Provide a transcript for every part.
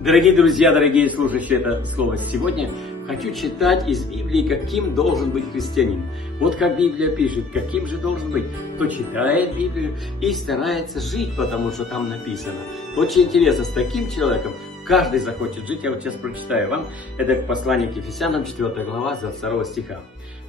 Дорогие друзья, дорогие слушающие это слово сегодня, хочу читать из Библии, каким должен быть христианин. Вот как Библия пишет, каким же должен быть. Кто читает Библию и старается жить, потому что там написано. Очень интересно, с таким человеком каждый захочет жить. Я вот сейчас прочитаю вам. Это послание к Ефесянам, 4 глава, за 2 стиха.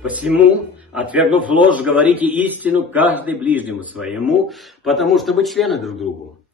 Посему, отвергнув ложь, говорите истину каждый ближнему своему, потому что мы члены друг другу.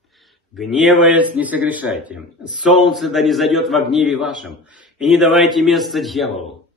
Гневаясь, не согрешайте. Солнце да не зайдет во гневе вашем, и не давайте место дьяволу.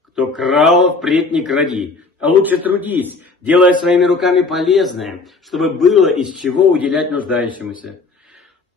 Кто крал, впредь не кради, а лучше трудись, делая своими руками полезное, чтобы было из чего уделять нуждающемуся.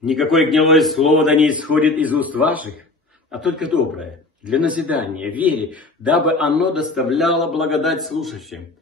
Никакое гнилое слово да не исходит из уст ваших, а только доброе, для назидания, вере, дабы оно доставляло благодать слушающим.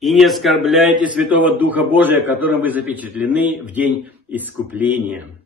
И не оскорбляйте Святого Духа Божия, которым вы запечатлены в день искупления.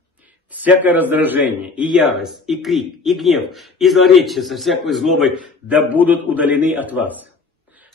Всякое раздражение, и ярость, и крик, и гнев, и злоречие со всякой злобой да будут удалены от вас.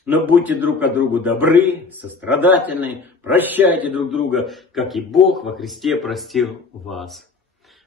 Но будьте друг от другу добры, сострадательны, прощайте друг друга, как и Бог во Христе простил вас.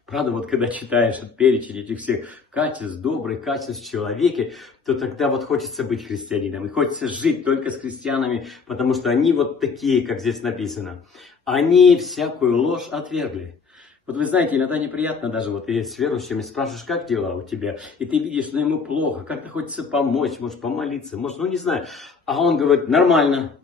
Правда, вот когда читаешь этот перечень этих всех качеств, добрых качеств человеке, то тогда вот хочется быть христианином. И хочется жить только с христианами, потому что они вот такие, как здесь написано. Они всякую ложь отвергли. Вот вы знаете, иногда неприятно даже вот и с верующими спрашиваешь, как дела у тебя, и ты видишь, что ему плохо, как-то хочется помочь, может помолиться, может, ну не знаю. А он говорит, нормально.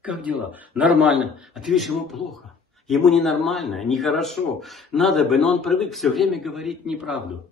Как дела? Нормально. А ты видишь, ему плохо. Ему ненормально, нехорошо. Надо бы, но он привык все время говорить неправду.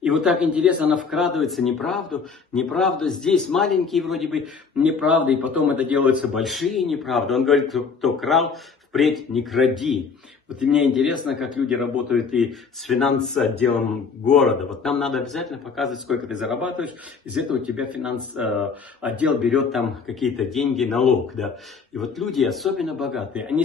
И вот так интересно, она вкрадывается неправду, неправду. Здесь маленькие вроде бы неправды, и потом это делаются большие неправды. Он говорит, кто, кто крал, впредь не кради. Вот и мне интересно, как люди работают и с финансовым отделом города. Вот нам надо обязательно показывать, сколько ты зарабатываешь. Из этого у тебя финанс, э, отдел берет там какие-то деньги, налог. Да. И вот люди, особенно богатые, они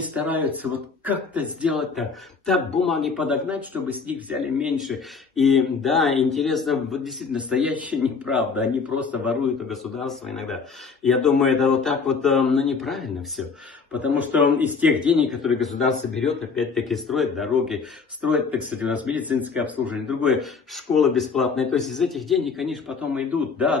стараются вот как-то сделать так. Так бумаги подогнать, чтобы с них взяли меньше. И да, интересно, вот действительно, настоящая неправда. Они просто воруют у государства иногда. Я думаю, это вот так вот, э, ну, неправильно все. Потому что из тех денег, которые государство берет, опять-таки строит дороги, строит, так сказать, у нас медицинское обслуживание, другое, школа бесплатная. То есть из этих денег они же потом идут. Да,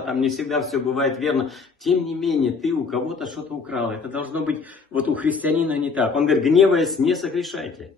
там не всегда все бывает верно. Тем не менее, ты у кого-то что-то украл. Это должно быть вот у христианина не так. Он говорит, гневаясь, не согрешайте.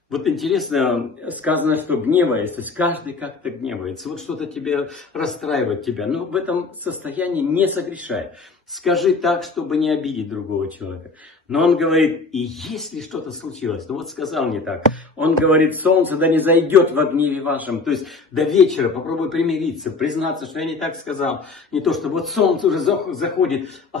Вот интересно, сказано, что гневаясь, то есть каждый как-то гневается, вот что-то тебе расстраивает тебя, но в этом состоянии не согрешай. Скажи так, чтобы не обидеть другого человека. Но он говорит, и если что-то случилось, ну вот сказал не так, он говорит, солнце да не зайдет в гневе вашем, то есть до вечера попробуй примириться, признаться, что я не так сказал. Не то, что вот солнце уже заходит, а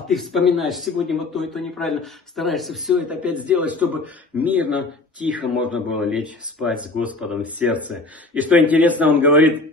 ты вспоминаешь, сегодня вот то и то неправильно, стараешься все это опять сделать, чтобы мирно, тихо можно было лечь спать с Господом в сердце. И что интересно, он говорит,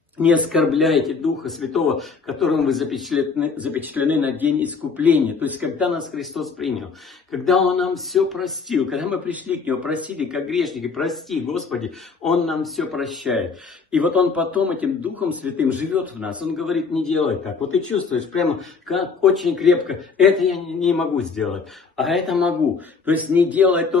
не оскорбляйте Духа Святого, которым вы запечатлены, запечатлены на день искупления. То есть, когда нас Христос принял, когда Он нам все простил, когда мы пришли к Нему, просили, как грешники, прости, Господи, Он нам все прощает. И вот Он потом этим Духом Святым живет в нас. Он говорит, не делай так. Вот ты чувствуешь прямо как очень крепко, это я не могу сделать, а это могу. То есть не делай то,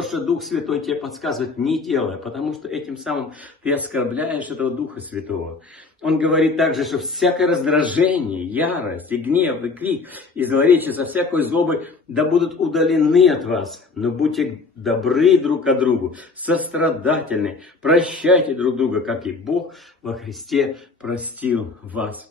что Дух Святой тебе подсказывает, не делай, потому что этим самым ты оскорбляешь этого Духа Святого. Он говорит также, что всякое раздражение, ярость и гнев, и крик, и злоречие со всякой злобой да будут удалены от вас. Но будьте добры друг к другу, сострадательны, прощайте друг друга, как и Бог во Христе простил вас.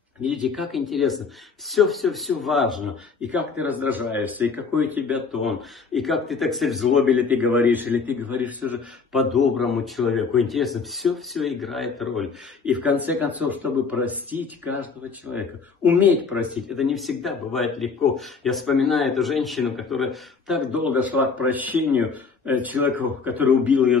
Видите, как интересно. Все-все-все важно. И как ты раздражаешься, и какой у тебя тон, и как ты, так сказать, в злобе ли ты говоришь, или ты говоришь все же по-доброму человеку. Интересно, все-все играет роль. И в конце концов, чтобы простить каждого человека, уметь простить, это не всегда бывает легко. Я вспоминаю эту женщину, которая так долго шла к прощению, человеку, который убил ее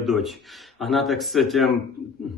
дочь. Она, так кстати,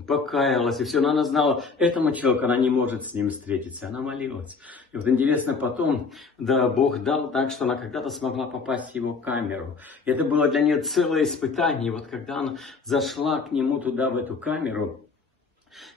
покаялась и все, но она знала, этому человеку она не может с ним встретиться. Она молилась. И вот интересно, потом, да, Бог дал так, что она когда-то смогла попасть в его камеру. И это было для нее целое испытание. И вот когда она зашла к нему туда, в эту камеру,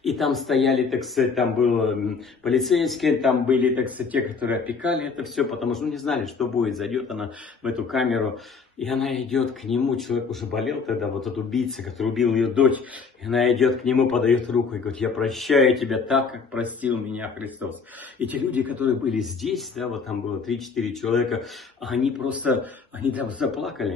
и там стояли, так сказать, там был полицейские, там были, так сказать, те, которые опекали это все, потому что ну, не знали, что будет. Зайдет она в эту камеру, И она идет к нему, человек уже болел тогда, вот этот убийца, который убил ее дочь. И она идет к нему, подает руку и говорит, я прощаю тебя так, как простил меня Христос. И те люди, которые были здесь, да, вот там было 3-4 человека, они просто, они там заплакали.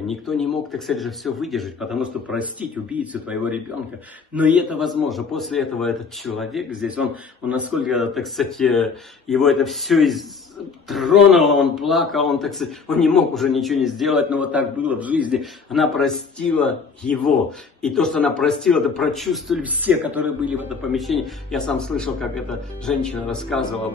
Никто не мог, так сказать, же все выдержать, потому что простить убийцу твоего ребенка. Но и это возможно. После этого этот человек здесь, он, он насколько, так сказать, э, его это все из тронула, он плакал, он, так сказать, он не мог уже ничего не сделать, но вот так было в жизни. Она простила его. И то, что она простила, это прочувствовали все, которые были в этом помещении. Я сам слышал, как эта женщина рассказывала об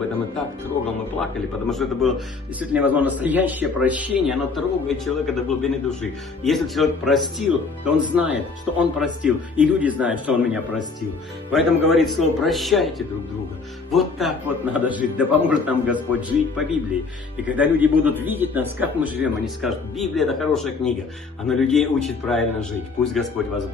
этом, и так трогал, мы плакали, потому что это было действительно невозможно. Настоящее прощение, оно трогает человека до глубины души. Если человек простил, то он знает, что он простил, и люди знают, что он меня простил. Поэтому говорит слово «прощайте друг друга». Вот так вот надо жить, да поможет нам Господь жить по Библии. И когда люди будут видеть нас, как мы живем, они скажут, Библия это хорошая книга, она людей учит правильно жить. Пусть Господь вас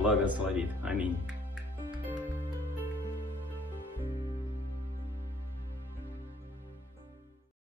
благословит. Аминь.